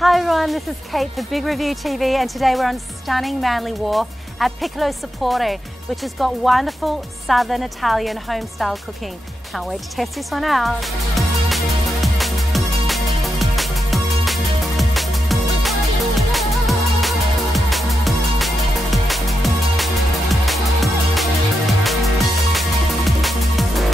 Welcome, this is Kate for Big Review TV and today we're on stunning Manly Wharf at Piccolo Sapore, which has got wonderful Southern Italian home style cooking. Can't wait to test this one out.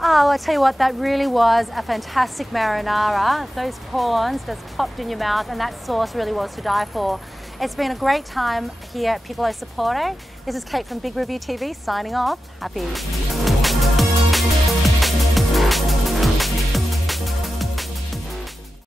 Oh, I tell you what, that really was a fantastic marinara. Those prawns just popped in your mouth and that sauce really was to die for. It's been a great time here at Piccolo Sapore. This is Kate from Big Review TV signing off. Happy.